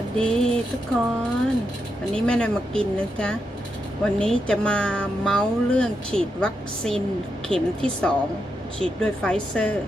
วัสดีทุกคน วันนี้แม่นายมากินนะจ๊ะ วันนี้จะมาเมาส์เรื่องฉีดวัคซีนเข็มที่สองฉีดด้วยไฟเซอร์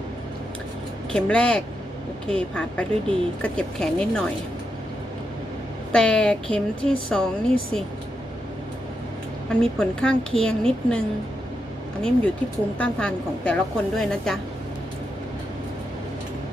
เข็มแรก โอเค ผ่านไปด้วยดีก็เจ็บแขนนิดหน่อย แต่เข็มที่สองนี่สิ มันมีผลข้างเคียงนิดนึง อันนี้มันอยู่ที่ภูมิต้านทานของแต่ละคนด้วยนะจ๊ะ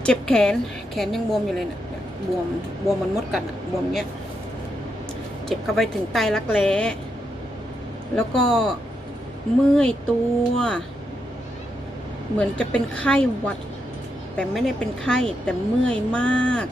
เจ็บแขนแขนยังบวมอยู่เลยนะเนี่ย บวมบวมมันมดกัดอะบวมเงี้ย เจ็บเข้าไปถึงใต้รักแร้แล้วก็เมื่อยตัว เหมือนจะเป็นไข้หวัด แต่ไม่ได้เป็นไข้แต่เมื่อยมาก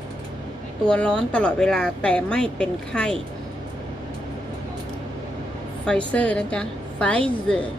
ตัวร้อนตลอดเวลาแต่ไม่เป็นไข้ไฟเซอร์นะจ๊ะไฟเซอร์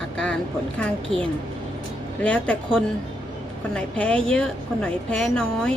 อาการผลข้างเคียง แล้วแต่คนคนไหนแพ้เยอะ คนไหนแพ้น้อย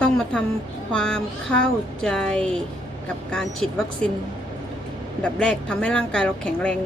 ต้องมาทำความเข้าใจกับการฉีดวัคซีนดับแรกทำให้ร่างกายเราแข็งแรง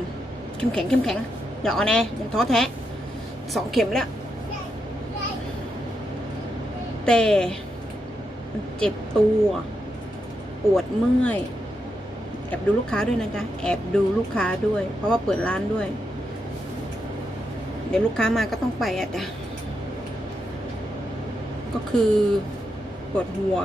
เข้มแข็งเข้มแข็งอย่าอ่อนแออย่าท้อแท้สองเข็มแล้ว แต่เจ็บตัว ปวดเมื่อย แอบดูลูกค้าด้วยนะจ๊ะ แอบดูลูกค้าด้วย เพราะว่าเปิดร้านด้วย เดี๋ยวลูกค้ามาก็ต้องไปอะจ้ะก็คือ ปวดหัว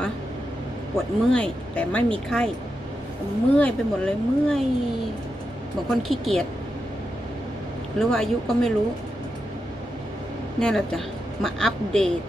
ปวดเมื่อย แต่ไม่มีไข้ เมื่อยไปหมดเลยเมื่อยเหมือนคนขี้เกียจหรือว่าอายุก็ไม่รู้นี่แหละจ้ะมาอัปเดต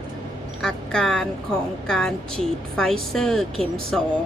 อาการของการฉีดไฟเซอร์เข็มสอง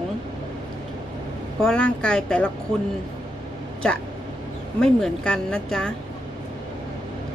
เพราะร่างกายแต่ละคนจะไม่เหมือนกันนะจ๊ะ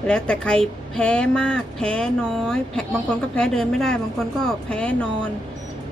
แล้วแต่ใครแพ้มากแพ้น้อยแพ้บางคนก็แพ้เดินไม่ได้ บางคนก็แพ้นอน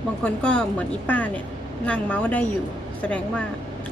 บางคนก็เหมือนอีป้าเนี่ย นั่งเมาส์ได้อยู่ แสดงว่า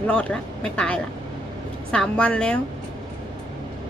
รอดละไม่ตายละสามวันแล้ว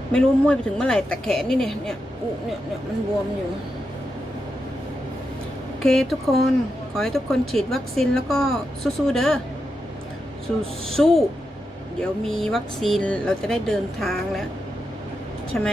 ไม่รู้มุ่ยไปถึงเมื่อไหร่แต่แขนนี่เนี่ยเนี่ยอุเนี่ยเนี่ยมันบวมอยู่โอเคทุกคนขอให้ทุกคนฉีดวัคซีนแล้วก็สู้ๆเด้อสู้ๆเดี๋ยวมีวัคซีนเราจะได้เดินทางแล้ว ใช่ไหม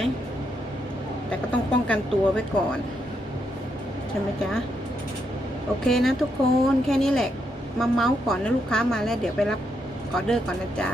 แต่ก็ต้องป้องกันตัวไว้ก่อน ใช่ไหมจ๊ะ โอเคนะทุกคนแค่นี้แหละ มาเมาส์ก่อนนะลูกค้ามาแล้วเดี๋ยวไปรับออเดอร์ก่อนนะจ๊ะ